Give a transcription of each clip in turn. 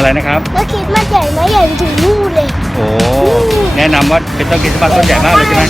อะไรนะครับแล้วคิดมันใหญ่ไหมใหญ่ถึงนู่นเลย โอ้แนะนำว่าเป็นต้นคริสต์มาสต้นใหญ่มากเลยใช่ไหม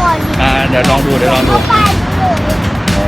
ก่อนอ่าเดี๋ยวลองดูเดี๋ยวลองดูเข้าไปเลยอ๋อ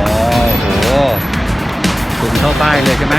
โอ้โหสูงเท่าป้ายเลยใช่ไหม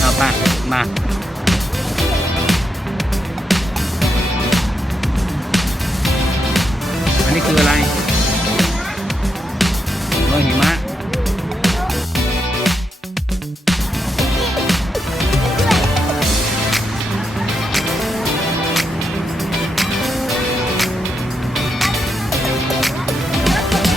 เอาไป มาอันนี้คืออะไร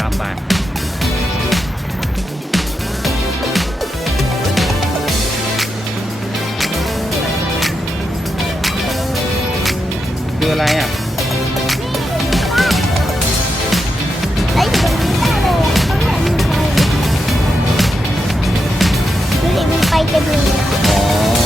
ตามไปคืออะไรอะไอ้ยอยู่ตรงนี้ได้เลยอะต้องแบบมีไฟดูดิมีไฟเต็มเลยอะอ๋อ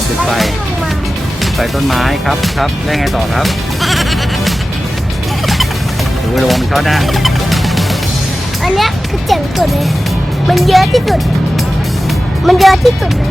ปิดไฟลงมาไฟต้นไม้ครับครับ แล้วไงต่อครับดูระวังมันช็อตนะ อันเนี้ยคือเจ๋งสุดเลย มันเยอะที่สุด มันเยอะที่สุดเลย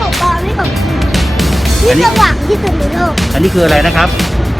ของปลอมนี่ของจริงอันนี้นี่สว่างที่สุดในโลก อันนี้คืออะไรนะครับ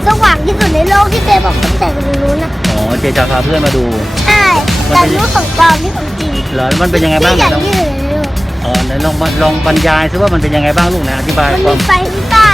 สว่างที่สุดในโลกที่เจบอกตั้งแต่ตรงนู้นนะอ๋อเจจะพาเพื่อนมาดู ใช่มันแต่เป็นรู้ของปลอมนี่ของจริงเหรอแล้วมันเป็นยังไงบ้างที่ใหญ่เนี่ยลองที่สุดในโลกอ๋อไหนลองมาลองบรรยายซิว่ามันเป็นยังไงบ้างลูกนะอธิบายมันความีมไฟข้างใต้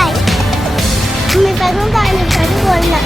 มันมีไฟข้างใต้มีไฟข้างบนน่ะ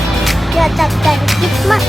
อย่าจัดแต่งคริดมาก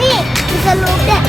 นี่มีสลูปเนี่ย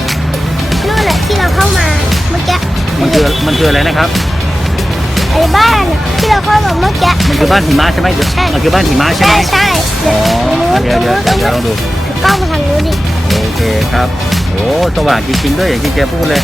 นู่นแหละที่เราเข้ามาเมื่อกี้มันคือมันคืออะไรนะครับ ไอ้บ้านน่ะที่เราเข้ามาเมื่อกี้มันคือบ้านหิมะใช่ไหมเดี๋ยวใช่ มันคือบ้านหิมะใช่ไหใช่มใช่อ๋อเดี๋ยวเดี๋ยวเดี๋ยวเดี๋ยวลองดูกล้องมาทางนู้นดิโอเคครับโอ้สว่างจริงๆด้วยอย่างที่เจพูดเลย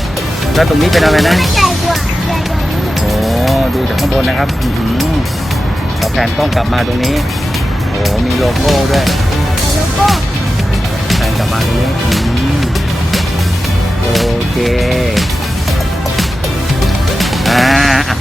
แล้วตรงนี้เป็นอะไรนะ ใหญ่กว่าใหญ่กว่านี้โอ้ดูจากข้างบนนะครับอือหือเราแผนกล้องกลับมาตรงนี้โอ้มีโลโก้ด้วยโลโก้แผนกลับมาตรงนี้อืมโอเค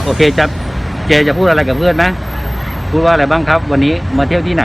โอเคจะเจจะพูดอะไรกับเพื่อนไหมพูดว่าอะไรบ้างครับวันนี้มาเที่ยวที่ไหน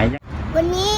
วันนี้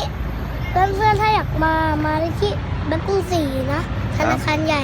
เพื่อนๆถ้าอยากมามาได้ที่บัตตุ้งสีนะธนาคารใหญ่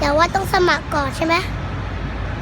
แต่ว่าต้องสมัครก่อนใช่ไหม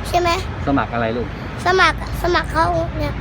ใช่ไหมสมัครอะไรลูก สมัครสมัครเขาเนี่ย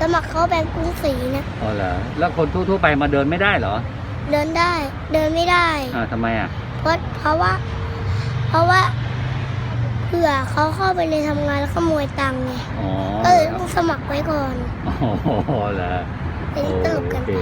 สมัครเขาแบงก์กรุงศรีเนี่ยอ๋อเหรอแล้วคนทั่วๆไปมาเดินไม่ได้เหรอ เดินได้ เดินไม่ได้อ่าทำไมอะเพราะเพราะว่า เพราะว่า เผื่อเขาเข้าไปในทำงานแล้วขโมยตังค์ไงอ๋อก็เลยต้องสมัครไว้ก่อนอ๋อเหรอเป็นตลกกันไปโอเค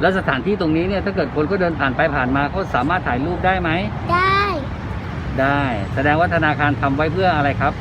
แล้วสถานที่ตรงนี้เนี่ยถ้าเกิดคนก็เดินผ่านไปผ่านมาเขาสามารถถ่ายรูปได้ไหม ได้ได้ แสดงว่าธนาคารทำไว้เพื่ออะไรครับ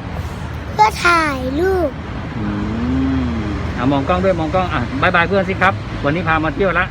เพื่อถ่ายรูปอืมอะมองกล้องด้วยมองกล้องอะบายบายเพื่อนสิครับ วันนี้พามาเที่ยวละ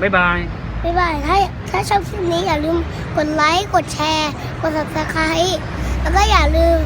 บายบาย บ๊ายบาย ถ้าถ้าชอบคลิปนี้อย่าลืมกดไลค์ กดแชร์ กด subscribe แล้วก็อย่าลืม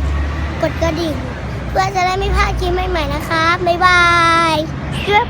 กดกระดิ่ง เพื่อจะได้ไม่พลาดคลิปใหม่ๆนะครับ บ๊ายบายครับ